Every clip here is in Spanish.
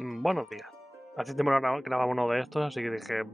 mm, buenos días. Hace tiempo no gra- grababa uno de estos, así que dije,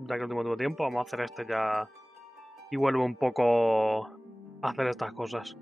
ya que último tuvo tiempo, vamos a hacer este ya y vuelvo un poco a hacer estas cosas.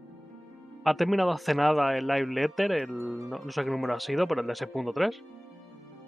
Ha terminado hace nada el live letter, el, no, no sé qué número ha sido, pero el de 6.3.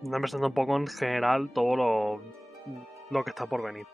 Donde han presentado un poco en general todo lo, lo que está por venir.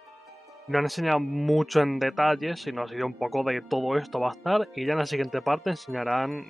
No han enseñado mucho en detalle, sino ha sido un poco de todo esto va a estar y ya en la siguiente parte enseñarán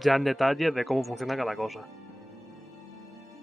ya en detalle de cómo funciona cada cosa.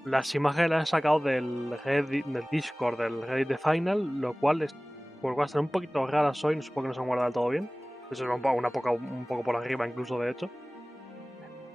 Las imágenes las he sacado del, del Discord del Reddit de Final, lo cual es, va a ser un poquito raras hoy, no sé por qué no han guardado todo bien. Eso es una un poco por arriba incluso de hecho.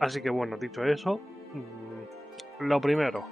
Así que bueno, dicho eso, mm, lo primero,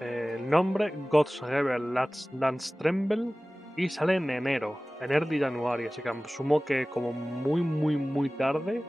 el nombre God's Rebel Lance, Lance Tremble y sale en enero, en early January, así que asumo que como muy muy muy tarde,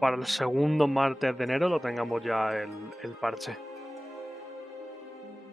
para el segundo martes de enero lo tengamos ya el, el parche.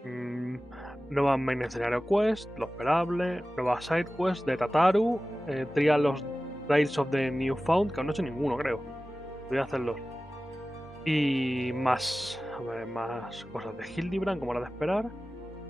Mm, nueva main escenario quest, lo esperable, nueva side quest de Tataru, eh, Trial los Trails of the Newfound, que aún no he hecho ninguno creo, voy a hacerlos. Y más, a ver, más cosas de Hildebrand, como era de esperar.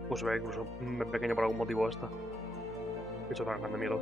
Pues ve incluso pequeño por algún motivo esta. De hecho, tan grande miedo.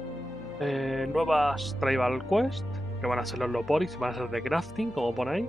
Eh, nuevas Tribal Quest, que van a ser los Loporis, van a ser de crafting, como pone ahí.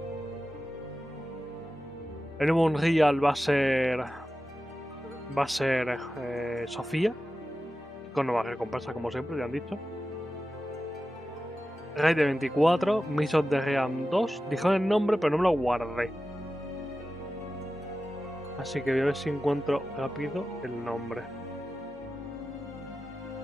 El nuevo va a ser. Va a ser eh, Sofía, con nuevas recompensas, como siempre, ya han dicho. Raid de 24, Mission de Ream 2. Dijeron el nombre, pero no me lo guardé. Así que voy a ver si encuentro rápido el nombre.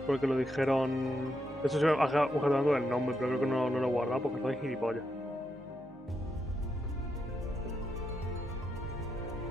Porque lo dijeron. Hecho, se me ha buscando el nombre, pero creo que no, no lo he guardado porque estoy gilipollas.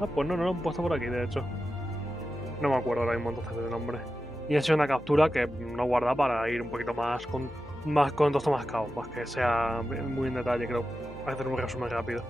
Ah, pues no, no lo han puesto por aquí, de hecho. No me acuerdo ahora mismo entonces del nombre. Y ha sido una captura que no he guardado para ir un poquito más con más con todo más caos, más que sea muy en detalle, creo. Voy a hacer un resumen rápido.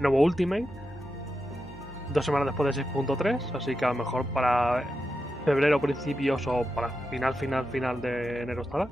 Nuevo Ultimate. Dos semanas después de 6.3, así que a lo mejor para febrero principios o para final, final, final de enero estará.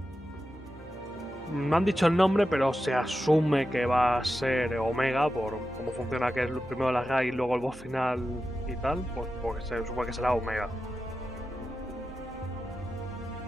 No han dicho el nombre, pero se asume que va a ser Omega, por cómo funciona que es primero la raid y luego el boss final y tal, pues porque se supone que será Omega.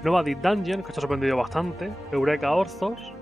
Nueva Deep Dungeon, que esto ha sorprendido bastante. Eureka Orzos.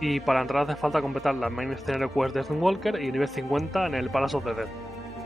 Y para entrar hace falta completar la Main Scenario Quest de Walker y nivel 50 en el Palace of the Dead.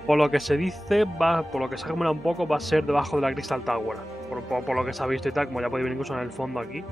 Por lo que se dice, va, por lo que se ha comentado un poco, va a ser debajo de la Crystal Tower. Por, por- por lo que se ha visto y tal, como ya podéis ver incluso en el fondo aquí.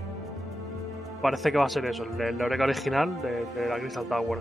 Parece que va a ser eso, el, Eureka original de, la Crystal Tower.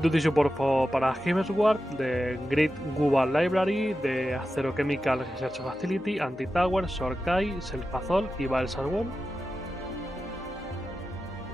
Duty Support for- para Hemsworth, de Great Guba Library, de Acero Chemical Research Facility, Anti-Tower, Sorkai, Selfazol y Balsarwon.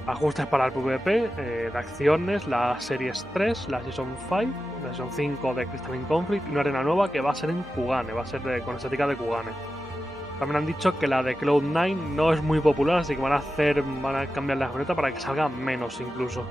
Ajustes para el PvP, eh, de acciones, la Series 3, la Season 5, la Season 5 de Crystalline Conflict y una arena nueva que va a ser en Kugane, va a ser con estética de Kugane. También han dicho que la de Cloud9 no es muy popular, así que van a hacer, van a cambiar la escaleta para que salga menos incluso.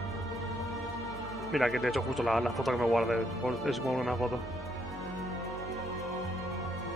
Mira, que de hecho justo la, la foto que me guardé es como una foto.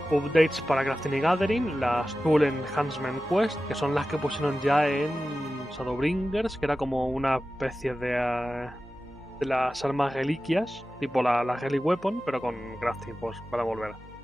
Updates para Crafting y Gathering, las Tool Enhancement Quest, que son las que pusieron ya en Shadowbringers, que era como una especie de, eh, de las armas reliquias, tipo la, la Relic Weapon, pero con crafting, pues para volver.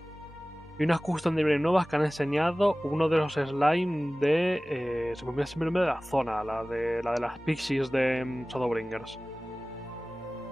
Y unas custom library nuevas que han enseñado uno de los slime de. Eh, se me olvida siempre el nombre de la zona, la de, la de las pixies de mm, Shadowbringers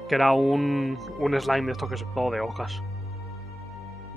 que era un, un slime de esto que es todo de hojas.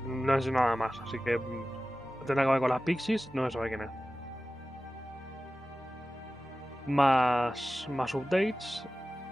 No es nada más, así que mm, tendrá que ver con las pixies, no se sabe quién es. Más, más updates.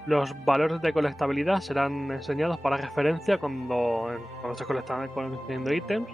Los valores de colectabilidad serán enseñados para referencia cuando, cuando estés colectando ítems.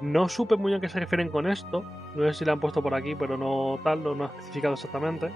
No supe muy bien a qué se refieren con esto. No sé si lo han puesto por aquí, pero no tal, no, no ha especificado exactamente.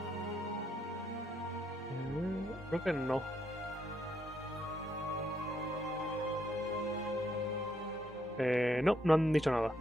Eh, Creo que no. Eh, no, no han dicho nada.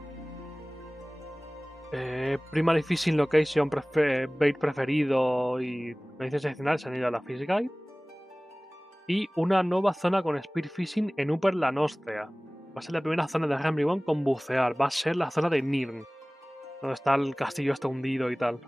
Eh, Primary Fishing Location, bait preferido y mediciones adicionales se han ido a la Fish Guide. Y una nueva zona con Spearfishing en Upper Lanostea. Va a ser la primera zona de Rambley One con bucear. Va a ser la zona de Nirn. Donde está el castillo este hundido y tal.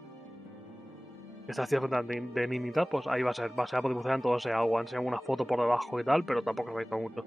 esta ciudad de, de Ninita, pues ahí va a ser, va a ser a bucear en todo ese agua, enseñan una foto por debajo y tal, pero tampoco ha visto mucho.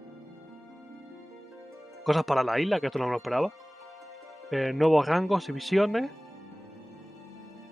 Cosas para la isla, que esto no me lo esperaba. Eh, nuevos rangos y visiones.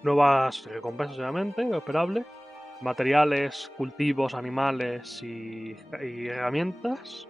Nuevas recompensas, obviamente, lo esperable. Materiales, cultivos, animales y, y herramientas.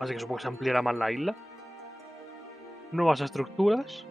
Así que supongo que se ampliará más la isla. Nuevas estructuras.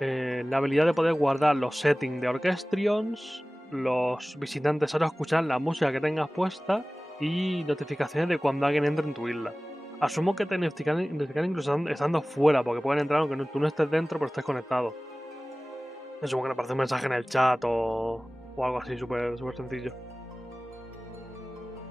Eh, la habilidad de poder guardar los settings de Orchestrions. Los visitantes ahora escuchan la música que tengas puesta. Y notificaciones de cuando alguien entre en tu isla. Asumo que te notifican, incluso estando- fuera, porque pueden entrar aunque tú no estés dentro, pero estés conectado. Asumo que aparece un mensaje en el chat o, o algo así súper súper sencillo.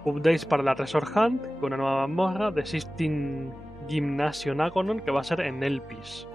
Updates para la Treasure Hunt, con una nueva mazmorra de Sistine Gymnasium Agonon, que va a ser en Elpis.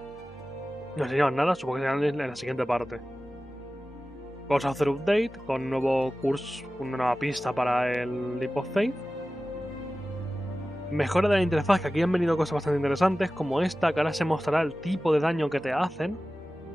No enseñaron nada, supongo que será en la siguiente parte. Vamos a hacer update con un nuevo curso, una nueva pista para el Leap of Faith. Mejora de la interfaz, que aquí han venido cosas bastante interesantes, como esta, que ahora se mostrará el tipo de daño que te hacen.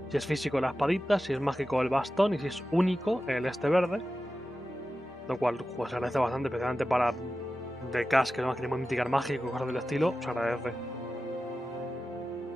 Si es físico la espadita, si es mágico el bastón y si es único el este verde. Lo cual pues, se agradece bastante, especialmente para de Cash, que es más que queremos mitigar mágico, cosas del estilo, se agradece.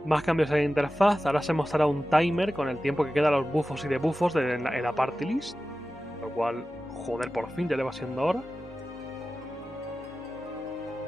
Más cambios en la interfaz, ahora se mostrará un timer con el tiempo que queda los buffos y debuffos de, en, la, en party list. Lo cual, joder, por fin ya le va siendo hora.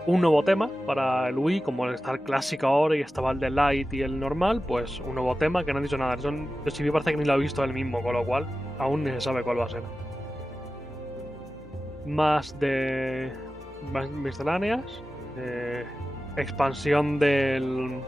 Un nuevo tema para el Wii, como está el clásico ahora y estaba el de Light y el normal, pues un nuevo tema que no han dicho nada. Yo sí me parece que ni lo ha visto él mismo, con lo cual aún ni se sabe cuál va a ser. Más de misceláneas. expansión del,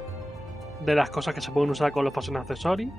de las cosas que se pueden usar con los Fashion Accessory.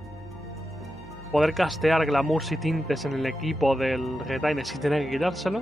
Poder castear glamours y tintes en el equipo del Retainer sin tener que quitárselo.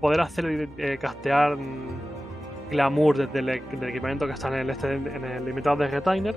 Poder hacer eh, castear glamour desde el, del equipamiento que está en el, este, en el limitado de Retainer.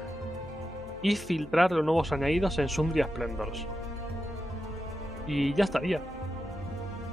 Y filtrar los nuevos añadidos en Sundry Splendors. Y ya estaría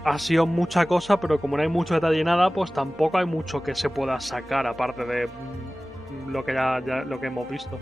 ha sido mucha cosa, pero como no hay mucho detalle ni nada, pues tampoco hay mucho que se pueda sacar aparte de mm, lo que ya, lo que hemos visto.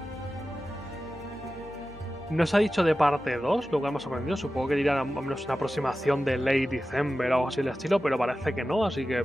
No se ha dicho de parte 2, lo que hemos aprendido. Supongo que dirán al menos una aproximación de Late December o algo así del estilo, pero parece que no, así que.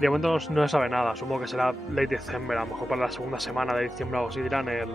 De momento no, se sabe nada. Supongo que será Late December, a lo mejor para la segunda semana de diciembre o así dirán el.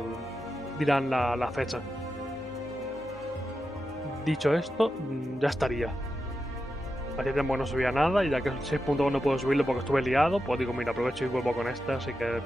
dirán la, la fecha. Dicho esto, mm, ya estaría. Hacía tiempo que no subía nada y ya que el 6.1 no puedo subirlo porque estuve liado, pues digo, mira, aprovecho y vuelvo con este, así que...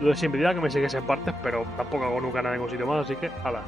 Lo de siempre que me sigues en partes, pero tampoco hago nunca nada en ningún sitio más, así que, hala.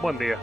Buen día.